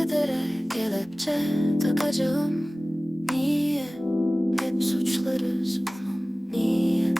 Kadere kelepçe takacağım? Niye hep suçlarız onun niye?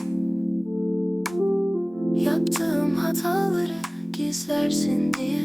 Yaptığım hataları gizlersin diye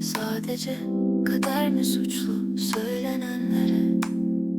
Sadece kader mi suçlu söylenenlere?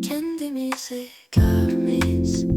Kendimizi görmeyiz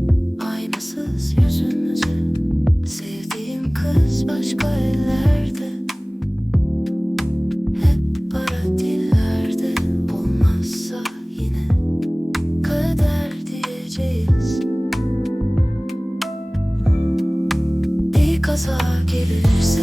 kaza gelirse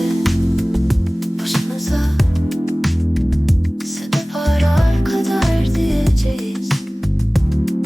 başımıza Sebep arar kader diyeceğiz.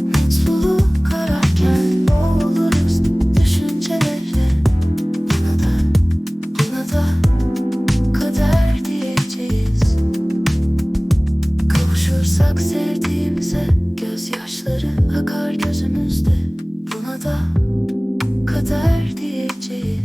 Mutluluk ararken boğuluruz düşüncelerle Buna da, buna da kader diyeceğiz. Kavuşursak sevdiğimize Gözyaşları akar gözümüzde Buna da kader diyeceğiz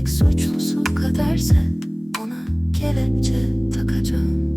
tek suçlusu kaderse Ona kelepçe takacağım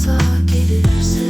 Kaza gelirse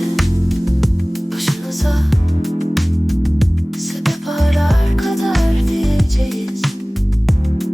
kader diyeceğiz.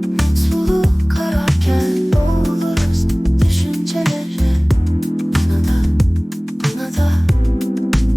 Mutluluk ararken boğuluruz düşüncelere Buna da, buna da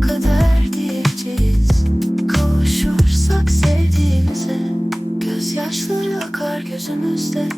kader diyeceğiz. Kavuşursak sevdiğimize Gözyaşları akar gözümüzde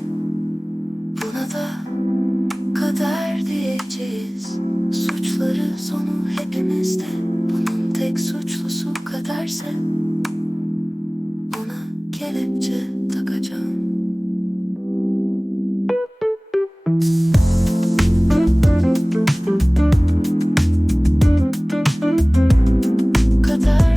hepimizde. Bunun tek suçlusu kaderse Ona kelepçe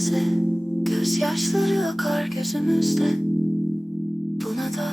sevdiğimize Gözyaşları akar gözümüzde. Buna da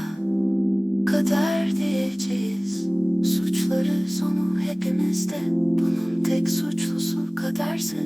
kader diyeceğiz. Suçları sonu hepimizde. Bunun tek suçlusu kaderse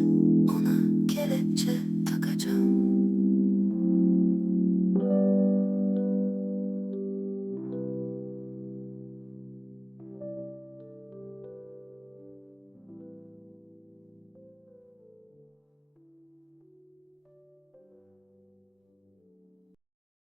Ona kelepçe